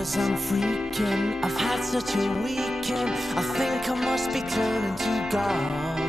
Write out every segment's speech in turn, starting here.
as I'm freaking. I've had such a weekend. I think I must be turning to God.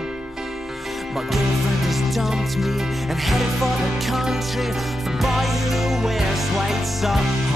My girlfriend has dumped me and headed for the country. The boy who wears white socks.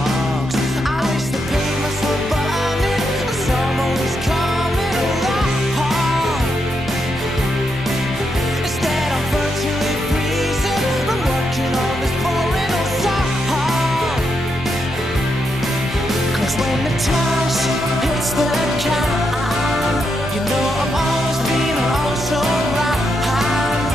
When the trash hits the can,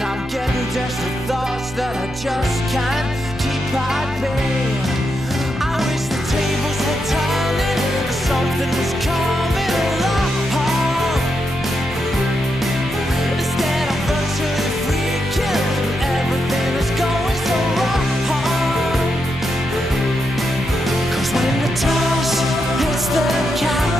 I'm getting desperate thoughts that I just can't keep at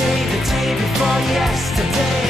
yesterday, the day before yesterday.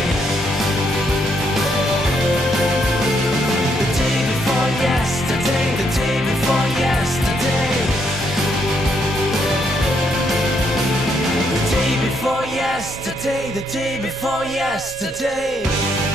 The day before yesterday, the day before yesterday. The day before yesterday, the day before yesterday.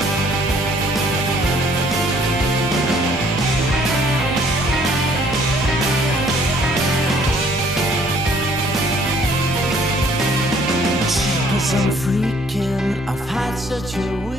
some freaking. I've had such a